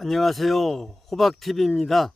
안녕하세요. 호박TV입니다.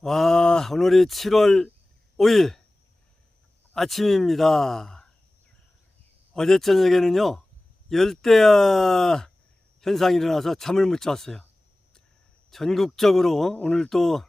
와, 오늘이 7월 5일 아침입니다. 어제 저녁에는요, 열대야 현상이 일어나서 잠을 못 잤어요. 전국적으로 오늘 또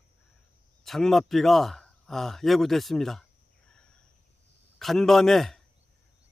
장맛비가 아, 예고됐습니다. 간밤에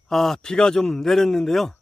아, 비가 좀 내렸는데요.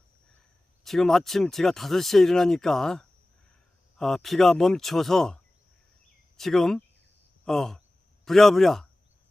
지금 아침 제가 5시에 일어나니까 아, 비가 멈춰서 지금 어, 부랴부랴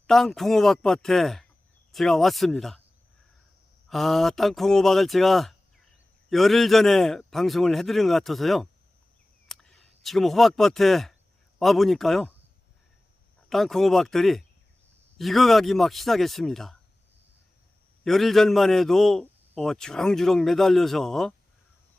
땅콩호박밭에 제가 왔습니다. 아, 땅콩호박을 제가 열흘 전에 방송을 해드린 것 같아서요. 지금 호박밭에 와보니까요. 땅콩호박들이 익어가기 막 시작했습니다. 열흘 전만 해도 어, 주렁주렁 매달려서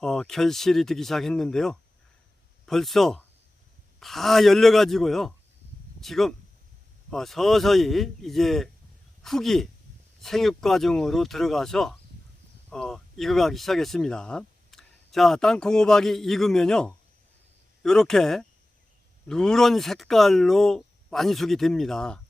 어, 결실이 되기 시작했는데요. 벌써 다 열려가지고요. 지금 어, 서서히 이제 후기 생육 과정으로 들어가서 어, 익어가기 시작했습니다. 자, 땅콩호박이 익으면요. 이렇게 누런 색깔로 완숙이 됩니다.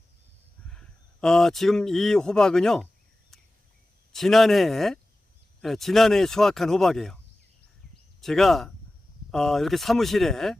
어, 지금 이 호박은요. 지난해에 예, 지난해 수확한 호박이에요. 제가 어, 이렇게 사무실에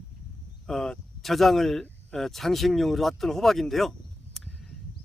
어, 저장을 어, 장식용으로 놨던 호박인데요.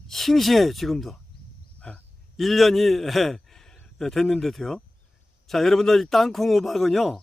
싱싱해요, 지금도. 1년이 됐는데도요. 자, 여러분들 이 땅콩 호박은요.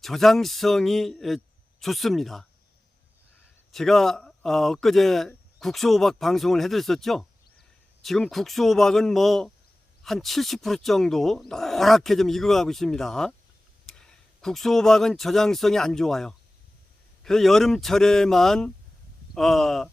저장성이 에, 좋습니다. 제가 어, 엊그제 국수호박 방송을 해드렸었죠. 지금 국수호박은 뭐 한 70% 정도 노랗게 좀 익어가고 있습니다. 국수호박은 저장성이 안 좋아요. 그래서 여름철에만 어,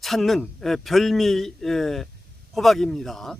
찾는 예, 별미 예, 호박입니다.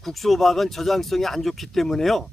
국수호박은 저장성이 안 좋기 때문에요.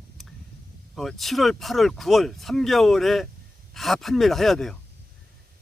어, 7월, 8월, 9월 3개월에 다 판매를 해야 돼요.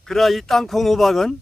그러나 이 땅콩 호박은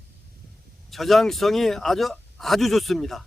저장성이 아주 아주 좋습니다.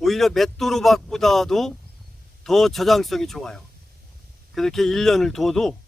오히려 맷도로박보다도 더 저장성이 좋아요. 그래서 이렇게 1년을 둬도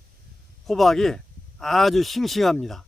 호박이 아주 싱싱합니다.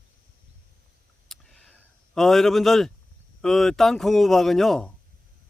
어, 여러분들 어, 땅콩 호박은요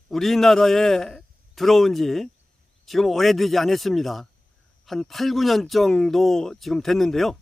우리나라에 들어온 지 지금 오래되지 않았습니다. 한 8, 9년 정도 지금 됐는데요.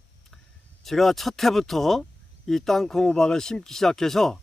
제가 첫 해부터 이 땅콩 호박을 심기 시작해서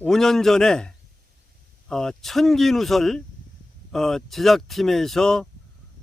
5년 전에 어, 천기누설 어, 제작팀에서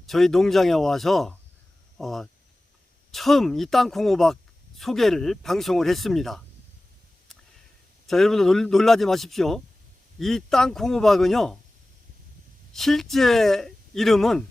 저희 농장에 와서 어, 처음 이 땅콩호박 소개를 방송을 했습니다. 자, 여러분들 놀, 놀라지 마십시오. 이 땅콩호박은요, 실제 이름은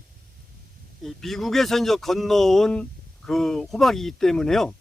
이 미국에서 이제 건너온 그 호박이기 때문에요.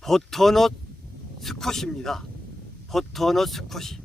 버터넛 스쿼시입니다. 버터넛 스쿼시.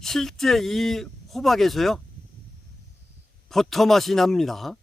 실제 이 호박에서요, 버터 맛이 납니다.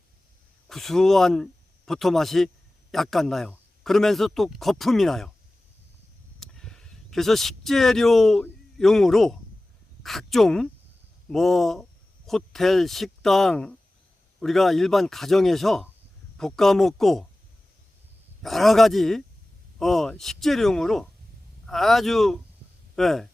구수한 버터 맛이 약간 나요. 그러면서 또 거품이 나요. 그래서 식재료용으로 각종 뭐 호텔, 식당, 우리가 일반 가정에서 볶아 먹고 여러 가지 어, 식재료용으로 아주 예,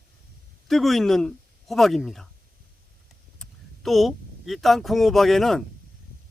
뜨고 있는 호박입니다. 또 이 땅콩 호박에는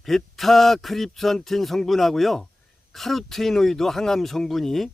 베타크립산틴 성분하고요. 카로테이노이드 항암 성분이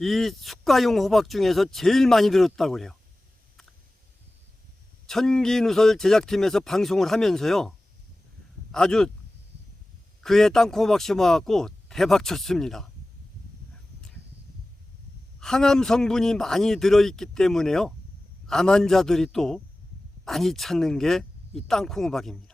이 숟가용 호박 중에서 제일 많이 들었다고 그래요. 천기누설 제작팀에서 방송을 하면서요. 아주 그해 땅콩호박 심어갖고 대박 쳤습니다. 항암 성분이 많이 들어있기 때문에요. 암 환자들이 또 많이 찾는 게 이 땅콩호박입니다.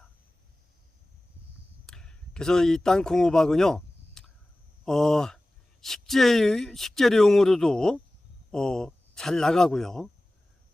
그래서 이 땅콩호박은요, 어, 식재, 식재료용으로도, 어, 잘 나가고요.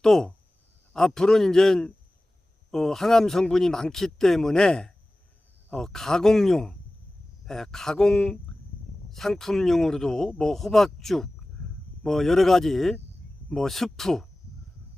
또, 앞으로는 이제, 어, 항암 성분이 많기 때문에, 어, 가공용, 에, 가공 상품용으로도 뭐 호박죽, 뭐 여러 가지, 뭐 스프,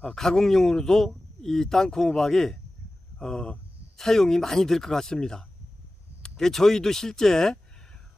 어, 가공용으로도 이 땅콩 호박이 어, 사용이 많이 될 것 같습니다. 저희도 실제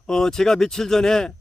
어, 제가 며칠 전에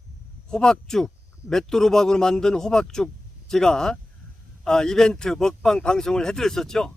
호박죽, 맷도로박으로 만든 호박죽 제가 아, 이벤트 먹방 방송을 해드렸었죠.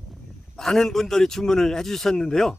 많은 분들이 주문을 해주셨는데요.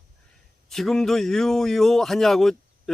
지금도 유효하냐고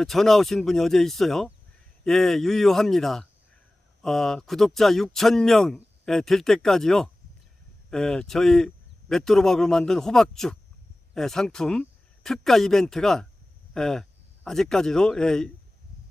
전화 오신 분이 어제 있어요. 예, 유효합니다. 어, 구독자 6,000명 될 때까지요. 예, 저희 맷도로박으로 만든 호박죽 예, 상품 특가 이벤트가 예, 아직까지도 예,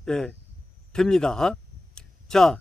예, 됩니다. 자,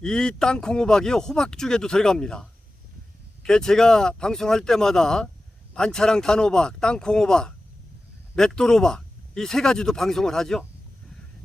이 땅콩호박이요 호박죽에도 들어갑니다. 그 제가 방송할 때마다 반차랑 단호박, 땅콩호박, 맷도로박 이 세 가지도 방송을 하죠.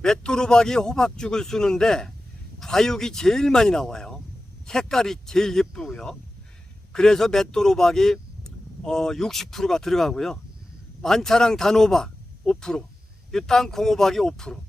맷도로박이 호박죽을 쓰는데 과육이 제일 많이 나와요. 색깔이 제일 예쁘고요. 그래서 맷도로박이 어, 60%가 들어가고요. 만차랑 단호박 5%, 이 땅콩호박이 5%.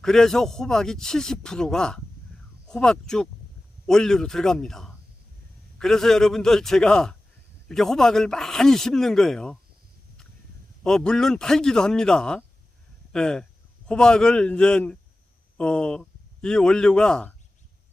그래서 호박이 70%가 호박죽 원료로 들어갑니다. 그래서 여러분들 제가 이렇게 호박을 많이 심는 거예요. 어, 물론 팔기도 합니다. 예, 호박을 이제 어, 이 원료가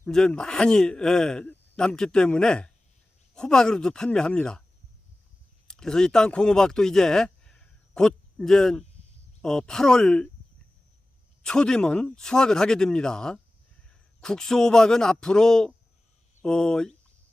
이제 많이 예, 남기 때문에 호박으로도 판매합니다. 그래서 이 땅콩호박도 이제 곧 이제 어, 8월 초 되면 수확을 하게 됩니다. 국수호박은 앞으로 어,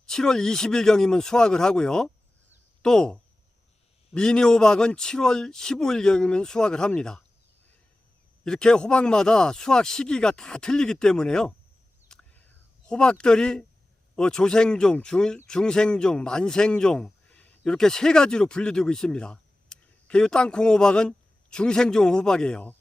7월 20일경이면 수확을 하고요. 또 미니호박은 7월 15일경이면 수확을 합니다. 이렇게 호박마다 수확 시기가 다 틀리기 때문에요. 호박들이 어, 조생종, 중, 중생종, 만생종 이렇게 세 가지로 분류되고 있습니다. 그 땅콩 호박은 중생종 호박이에요.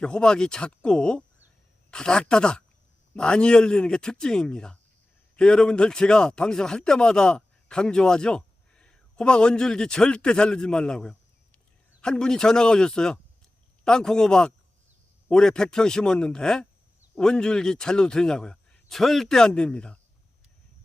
호박이 작고 다닥다닥 많이 열리는 게 특징입니다. 그 여러분들 제가 방송할 때마다 강조하죠. 호박 언줄기 절대 자르지 말라고요. 한 분이 전화가 오셨어요. 땅콩 호박 올해 100평 심었는데 원줄기 잘라도 되냐고요. 절대 안 됩니다.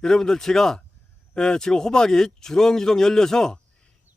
여러분들 제가 예, 지금 호박이 주렁주렁 열려서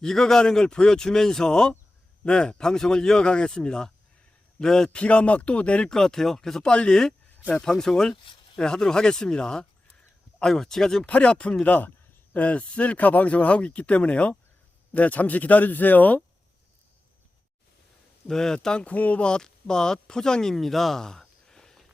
익어가는 걸 보여주면서 네 방송을 이어가겠습니다. 네 비가 막 또 내릴 것 같아요. 그래서 빨리 예, 방송을 예, 하도록 하겠습니다. 아이고 제가 지금 팔이 아픕니다. 예, 셀카 방송을 하고 있기 때문에요. 네 잠시 기다려 주세요. 네 땅콩호박 맛 포장입니다.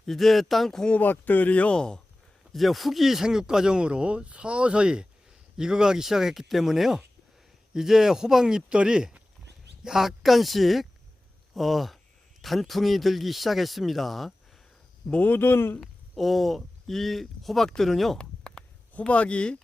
이제 땅콩호박들이요. 이제 후기 생육 과정으로 서서히 익어가기 시작했기 때문에요. 이제 호박잎들이 약간씩 어, 단풍이 들기 시작했습니다. 모든 어, 이 호박들은요. 호박이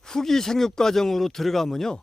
후기 생육 과정으로 들어가면요.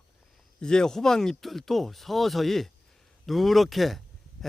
이제 호박잎들도 서서히 누렇게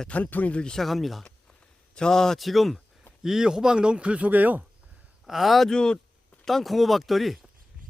단풍이 들기 시작합니다. 자, 지금 이 호박 넝쿨 속에요. 아주 땅콩 호박들이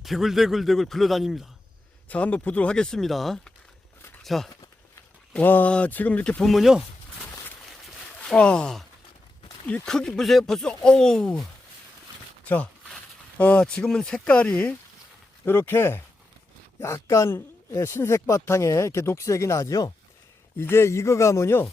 대굴대굴대굴 굴러다닙니다. 자, 한번 보도록 하겠습니다. 자, 와, 지금 이렇게 보면요. 와, 이 크기 보세요. 벌써, 어우. 자, 어, 지금은 색깔이 이렇게 약간 예, 흰색 바탕에 이렇게 녹색이 나죠. 이제 익어가면요.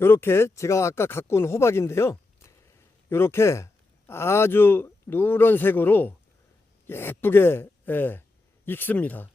이렇게 제가 아까 갖고 온 호박인데요. 이렇게 아주 누런색으로 예쁘게 예, 익습니다.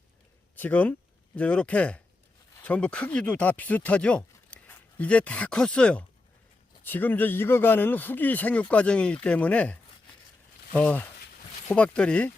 지금 이제 이렇게 전부 크기도 다 비슷하죠. 이제 다 컸어요. 지금 이제 익어가는 후기 생육 과정이기 때문에 어, 호박들이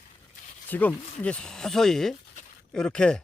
지금 이제 서서히 이렇게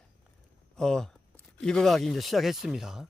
어, 익어가기 이제 시작했습니다.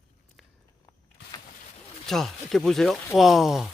자, 이렇게 보세요. 와,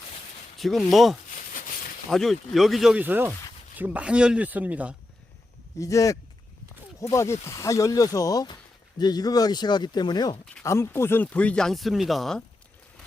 지금 뭐 아주 여기저기서요. 지금 많이 열렸습니다. 이제 호박이 다 열려서 이제 익어가기 시작하기 때문에요. 암꽃은 보이지 않습니다.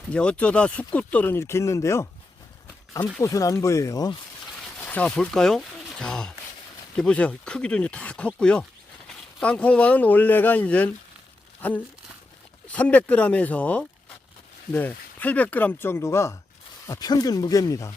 이제 어쩌다 숫꽃들은 이렇게 있는데요. 암꽃은 안 보여요. 자, 볼까요? 자, 이렇게 보세요. 크기도 이제 다 컸고요. 땅콩호박은 원래가 이제 한 300g에서 네, 800g 정도가 평균 무게입니다.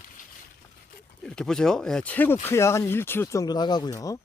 이렇게 보세요. 예, 최고 크야 한 1kg 정도 나가고요.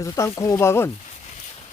그래서 땅콩호박은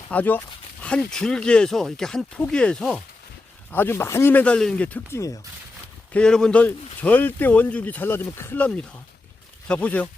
아주 한 줄기에서 이렇게 한 포기에서 아주 많이 매달리는 게 특징이에요. 그 여러분들 절대 원줄기 잘라주면 큰일 납니다. 자 보세요.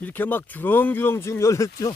이렇게 막 주렁주렁 지금 열렸죠.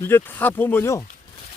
이게 다 보면요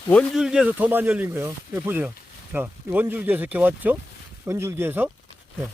원줄기에서 더 많이 열린 거예요. 여기 보세요. 자 원줄기에서 이렇게 왔죠. 원줄기에서 네.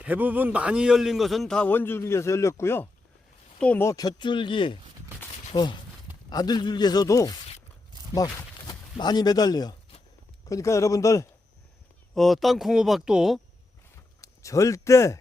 대부분 많이 열린 것은 다 원줄기에서 열렸고요. 또 뭐 곁줄기, 어, 아들 줄기에서도 막 많이 매달려요. 그러니까 여러분들 어, 땅콩호박도 절대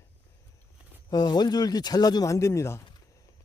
어, 원줄기 잘라주면 안 됩니다.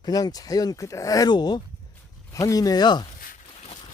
그냥 자연 그대로 방임해야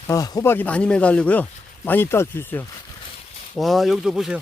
아, 호박이 많이 매달리고요. 많이 딸 수 있어요. 와 여기도 보세요.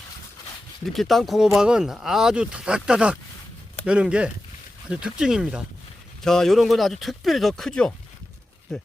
이렇게 땅콩호박은 아주 다닥다닥 여는 게 아주 특징입니다. 자, 이런 건 아주 특별히 더 크죠. 네.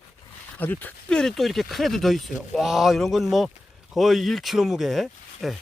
아주 특별히 또 이렇게 큰 애도 더 있어요. 와, 이런 건 뭐 거의 1kg 무게 예,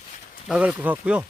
나갈 것 같고요.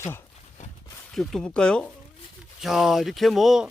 자, 쭉 또 볼까요? 자, 이렇게 뭐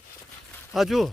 아주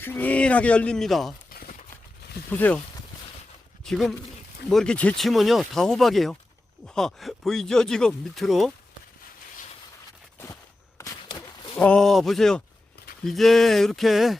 균일하게 열립니다. 보세요. 지금 뭐 이렇게 제치면요 다 호박이에요. 와 보이죠 지금 밑으로. 와 보세요. 이제 이렇게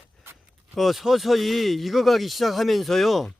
어, 서서히 익어가기 시작하면서요.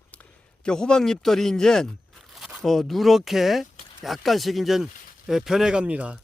호박잎들이 이제 어, 누렇게 약간씩 이제 예, 변해갑니다.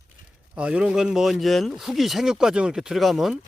아, 이런 건 뭐 이제 후기 생육 과정을 이렇게 들어가면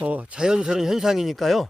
어, 자연스러운 현상이니까요.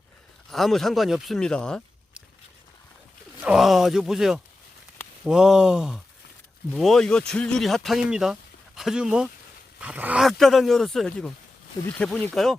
아무 상관이 없습니다. 와, 지금 보세요. 와, 뭐 이거 줄줄이 사탕입니다. 아주 뭐 다닥다닥 열었어요 지금. 저 밑에 보니까요.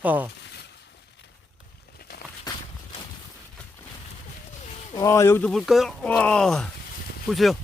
와, 와 여기도 볼까요? 와, 보세요.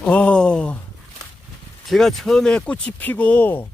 어, 제가 처음에 꽃이 피고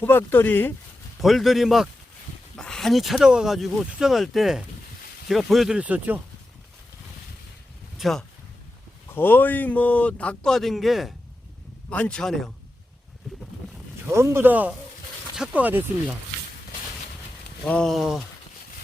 호박들이 벌들이 막 많이 찾아와 가지고 수정할 때 제가 보여드렸었죠. 자, 거의 뭐 낙과된 게 많지 않아요. 전부 다 착과가 됐습니다. 아,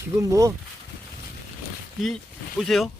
지금 뭐, 이, 보세요.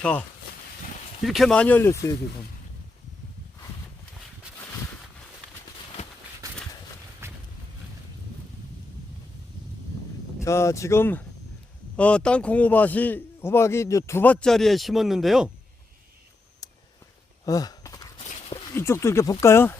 자, 이렇게 많이 열렸어요, 지금. 자, 지금, 어, 땅콩 호박이, 호박이 이제 두 밭짜리에 심었는데요. 아, 이쪽도 이렇게 볼까요?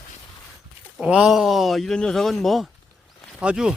와, 이런 녀석은 뭐 아주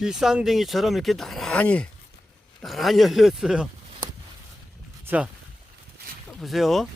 이 쌍댕이처럼 이렇게 나란히, 나란히 열렸어요. 자, 보세요.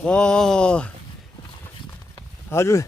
와, 아주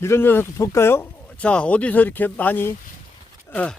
이런 녀석 볼까요? 자, 어디서 이렇게 많이 어,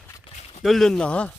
열렸나?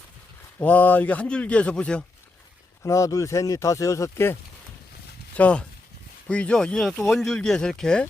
와, 이게 한 줄기에서 보세요. 하나, 둘, 셋, 넷, 다섯, 여섯 개. 자, 보이죠? 이 녀석도 원줄기에서 이렇게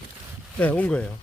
네, 온 거예요.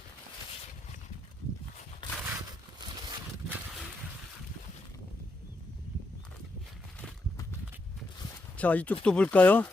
자, 이쪽도 볼까요?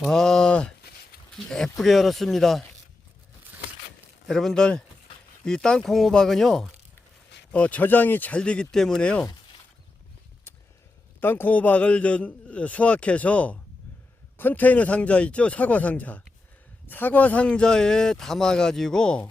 아, 예쁘게 열었습니다. 여러분들, 이 땅콩호박은요, 어, 저장이 잘 되기 때문에요. 땅콩호박을 전- 수확해서 컨테이너 상자 있죠? 사과 상자. 사과 상자에 담아 가지고,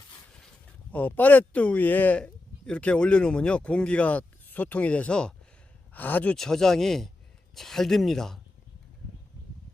어, 파레트 위에 이렇게 올려놓으면요, 공기가 소통이 돼서 아주 저장이 잘 됩니다.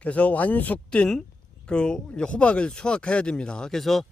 그래서 완숙된 그 호박을 수확해야 됩니다. 그래서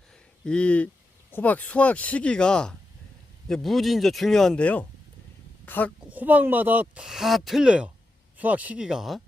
이 호박 수확 시기가 이제 무지 이제 중요한데요. 각 호박마다 다 틀려요. 수확 시기가.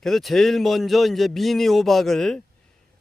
그래서 제일 먼저 이제 미니 호박을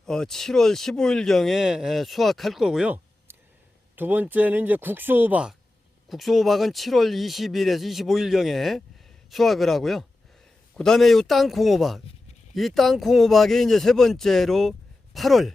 어 7월 15일경에 수확할 거고요. 두 번째는 이제 국수 호박. 국수 호박은 7월 20일에서 25일경에 수확을 하고요. 그 다음에 이 땅콩 호박. 이 땅콩 호박이 이제 세 번째로 8월,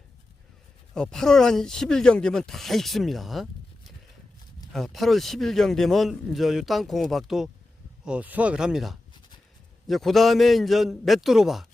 어, 8월 한 10일경 되면 다 익습니다. 8월 10일경 되면 이제 이 땅콩호박도 어, 수확을 합니다. 이제 그 다음에 이제 맷도로박.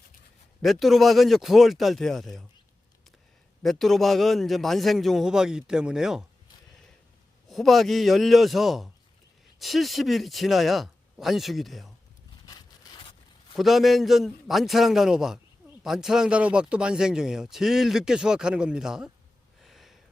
맷도로박은 이제 9월 달 돼야 돼요. 맷도로박은 이제 만생종 호박이기 때문에요. 호박이 열려서 70일이 지나야 완숙이 돼요. 그 다음에 이제 만차랑 단호박. 만차랑 단호박도 만생종이에요. 제일 늦게 수확하는 겁니다.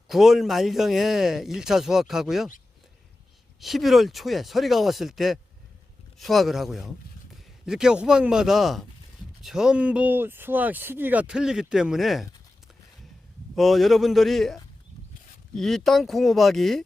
9월 말경에 1차 수확하고요. 11월 초에 서리가 왔을 때 수확을 하고요. 이렇게 호박마다 전부 수확 시기가 틀리기 때문에 어, 여러분들이 이 땅콩 호박이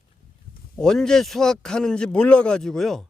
언제 수확하는지 몰라가지고요.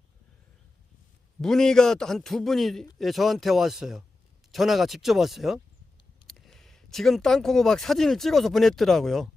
문의가 한 두 분이 저한테 왔어요. 전화가 직접 왔어요. 지금 땅콩 호박 사진을 찍어서 보냈더라고요.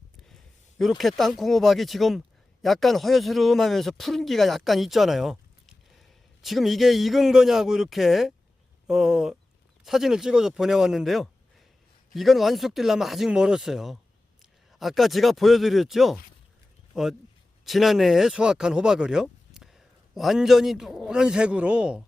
이렇게 땅콩 호박이 지금 약간 허여스름하면서 푸른기가 약간 있잖아요. 지금 이게 익은 거냐고 이렇게 어, 사진을 찍어서 보내왔는데요. 이건 완숙되려면 아직 멀었어요. 아까 제가 보여드렸죠. 어, 지난해에 수확한 호박을요. 완전히 노란색으로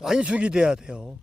완숙이 돼야 돼요.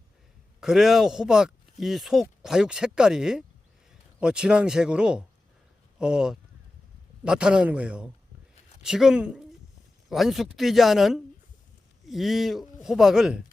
그래야 호박 이 속 과육 색깔이 어, 진황색으로 어, 나타나는 거예요. 지금 완숙되지 않은 이 호박을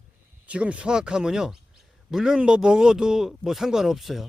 지금 수확하면요. 물론 뭐 먹어도 뭐 상관없어요.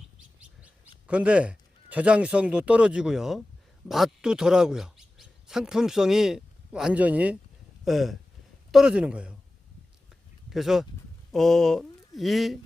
그런데 저장성도 떨어지고요. 맛도 덜하고요. 상품성이 완전히 예, 떨어지는 거예요. 그래서 어, 이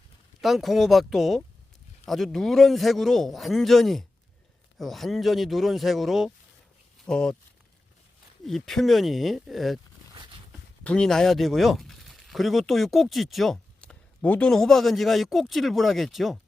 땅콩호박도 아주 누런색으로 완전히 완전히 누런색으로 어, 이 표면이 에, 분이 나야 되고요. 그리고 또 이 꼭지 있죠. 모든 호박은지가 이 꼭지를 보라겠죠.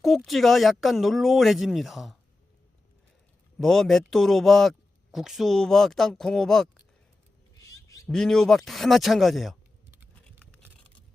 꼭지가 약간 놀놀해집니다. 뭐 맷돌호박, 국수호박, 땅콩호박, 미니호박 다 마찬가지예요.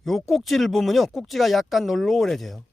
요 꼭지를 보면요. 꼭지가 약간 놀놀해져요.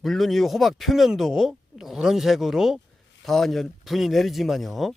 물론 이 호박 표면도 노란 색으로 다 이제 분이 내리지만요.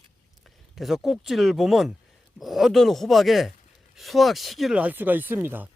그래서 꼭지를 보면 모든 호박의 수확 시기를 알 수가 있습니다.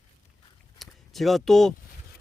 제가 또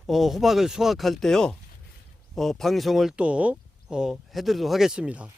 어, 호박을 수확할 때요. 어, 방송을 또 어, 해드리도록 하겠습니다.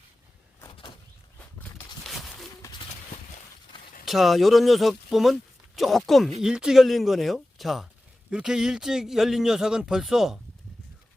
자, 요런 녀석 보면 조금 일찍 열린 거네요. 자, 이렇게 일찍 열린 녀석은 벌써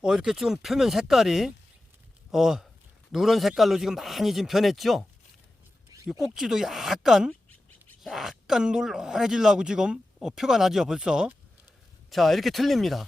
어, 이렇게 좀 표면 색깔이 어, 누런 색깔로 지금 많이 지금 변했죠. 이 꼭지도 약간 약간 놀놀해지려고 지금 어, 표가 나죠 벌써. 자 이렇게 틀립니다.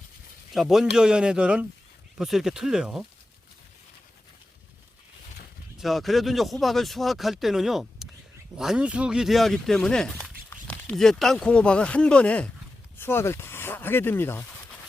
자 먼저 연애들은 벌써 이렇게 틀려요. 자 그래도 이제 호박을 수확할 때는요 완숙이 돼야 하기 때문에 이제 땅콩 호박은 한 번에 수확을 다 하게 됩니다.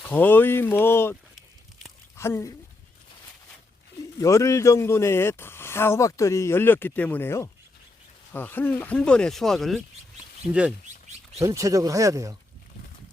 거의 뭐 한 열흘 정도 내에 다 호박들이 열렸기 때문에요. 아, 한, 한 번에 수확을 이제 전체적으로 해야 돼요.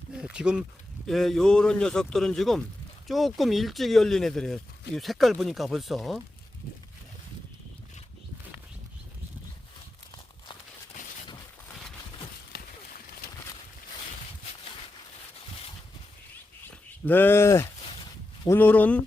네, 지금, 예, 요런 녀석들은 지금 조금 일찍 열린 애들이에요. 이 색깔 보니까 벌써. 네. 오늘은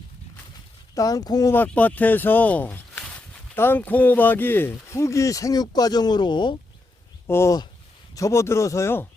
땅콩호박밭에서 땅콩호박이 후기 생육 과정으로 어, 접어들어서요.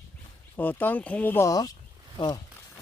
어, 땅콩호박 어,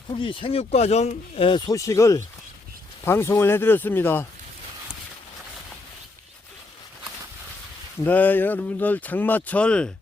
후기 생육 과정의 소식을 방송을 해드렸습니다. 네, 여러분들 장마철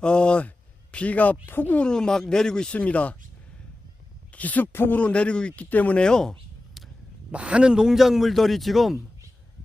어, 비가 폭우로 막 내리고 있습니다. 기습폭우로 내리고 있기 때문에요. 많은 농작물들이 지금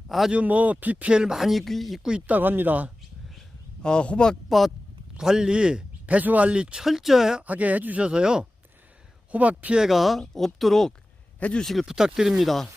아주 뭐비 피해를 많이 입고- 있다고 합니다. 아, 호박밭 관리, 배수 관리 철저하게 해주셔서요. 호박 피해가 없도록 해주시길 부탁드립니다.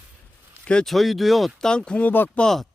그 저희도요 땅콩 호박밭,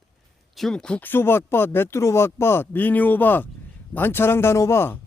지금 국소박밭, 맷두로박밭, 미니호박, 만차랑 단호박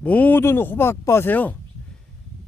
모든 호박밭에요.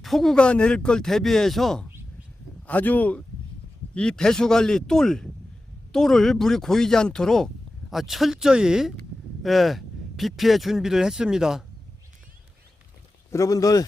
폭우가 내릴 걸 대비해서 아주 이 배수 관리 똘, 똘을 물이 고이지 않도록 아, 철저히 예, 비 피해 준비를 했습니다. 여러분들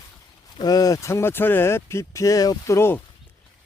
에, 장마철에 비 피해 없도록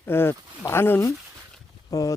에, 많은 어,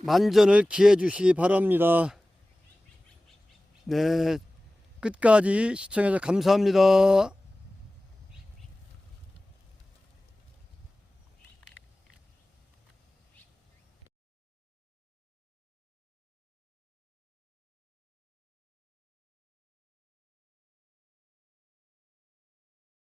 만전을 기해 주시기 바랍니다. 네, 끝까지 시청해서 감사합니다.